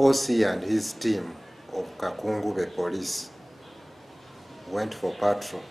OC and his team of Kakungube police went for patrol.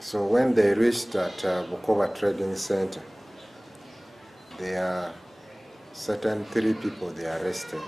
So when they reached at uh, Bukoba Trading Center, there are certain three people they arrested.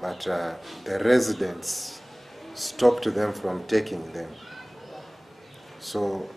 But uh, the residents stopped them from taking them. So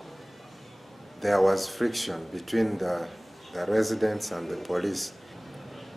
there was friction between the, the residents and the police.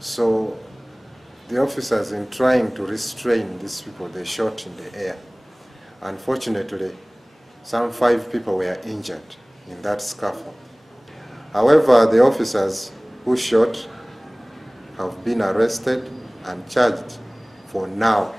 So the officers, in trying to restrain these people, they shot in the air. Unfortunately, some five people were injured in that scuffle. However, the officers who shot have been arrested and charged for now